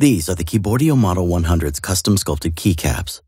These are the Keyboardio Model 100's custom sculpted keycaps.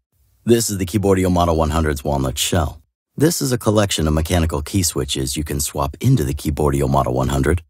This is the Keyboardio Model 100's walnut shell. This is a collection of mechanical key switches you can swap into the Keyboardio Model 100.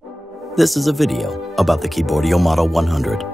This is a video about the Keyboardio Model 100.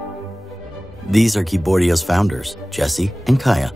These are Keyboardio's founders, Jesse and Kaia.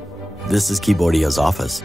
This is Keyboardio's office.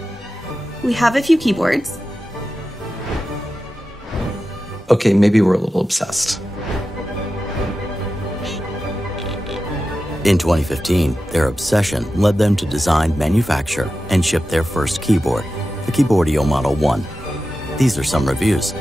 We have a few keyboards. Okay, maybe we're a little obsessed. In 2015, their obsession led them to design, manufacture, and ship their first keyboard, the Keyboardio Model 1. These are some reviews.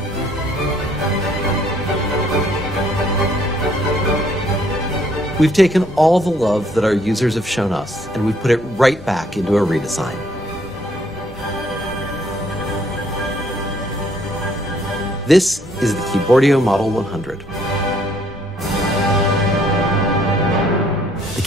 We've taken all the love that our users have shown us and we've put it right back into a redesign. This is the Keyboardio Model 100.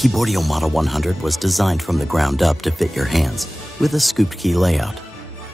Keyboardio Model 100 was designed from the ground up to fit your hands, with a scooped key layout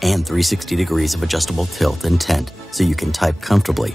and 360 degrees of adjustable tilt and tent so you can type comfortably.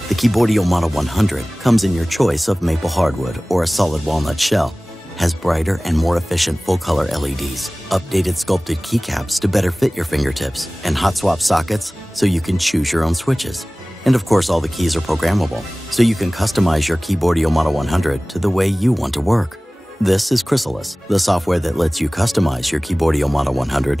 The Keyboardio Model 100 comes in your choice of maple hardwood or a solid walnut shell, has brighter and more efficient full-color LEDs, updated sculpted keycaps to better fit your fingertips, and hot swap sockets so you can choose your own switches. And of course, all the keys are programmable, so you can customize your Keyboardio Model 100 to the way you want to work. This is Chrysalis, the software that lets you customize your Keyboardio Model 100,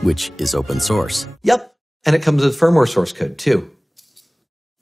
which is open source. Yep, and it comes with firmware source code too.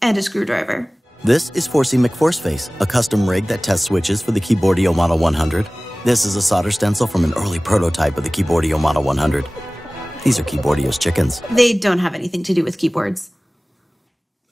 And a screwdriver. This is Forsey McForceface, a custom rig that tests switches for the Keyboardio Model 100. This is a solder stencil from an early prototype of the Keyboardio Model 100. These are Keyboardio's chickens. They don't have anything to do with keyboards.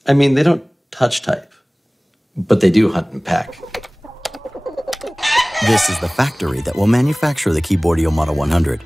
I mean, they don't touch type, but they do hunt and peck. This is the factory that will manufacture the Keyboardio Model 100.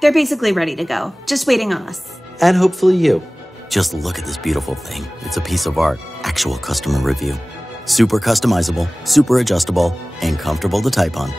They're basically ready to go, just waiting on us. And hopefully you. Just look at this beautiful thing. It's a piece of art. Actual customer review. Super customizable, super adjustable, and comfortable to type on.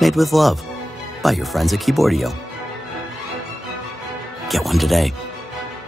Made with love by your friends at Keyboardio. Get one today.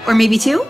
Or maybe two?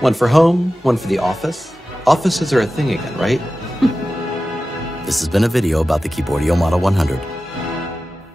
One for home, one for the office. Offices are a thing again, right? This has been a video about the Keyboardio Model 100.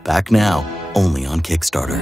Back now, only on Kickstarter.